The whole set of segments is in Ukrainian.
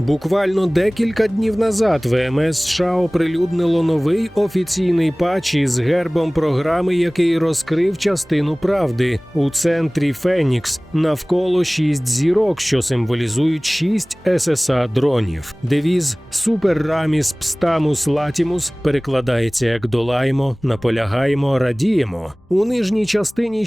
Буквально декілька днів назад ВМС США оприлюднило новий офіційний патч із гербом програми, який розкрив частину правди у центрі Фенікс навколо шість зірок, що символізують шість ССА дронів. Девіз Супер Раміс Пстамус Латімус перекладається як долаємо, наполягаємо, радіємо. У нижній частині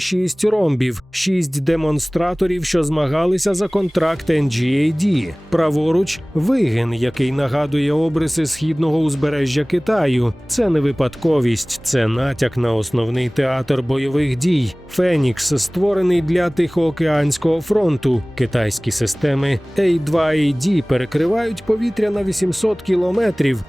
шість ромбів, шість демонстраторів, що змагалися за контракт NGAD. Праворуч вигин, який нагадує обриси східного узбережжя Китаю. Це не випадковість, це натяк на основний театр бойових дій. Фенікс створений для Тихоокеанського фронту. Китайські системи A2AD перекривають повітря на 800 кілометрів,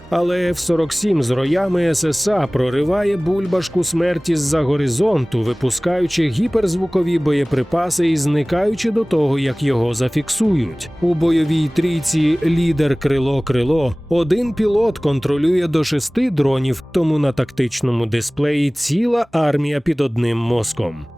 але F-47 з роями ССА прориває бульбашку смерті з-за горизонту, випускаючи гіперзвукові боєприпаси і зникаючи до того, як його зафіксують. У бойовій трійці лідер крило крило. Один пілот контролює до шести дронів, тому на тактичному дисплеї ціла армія під одним мозком.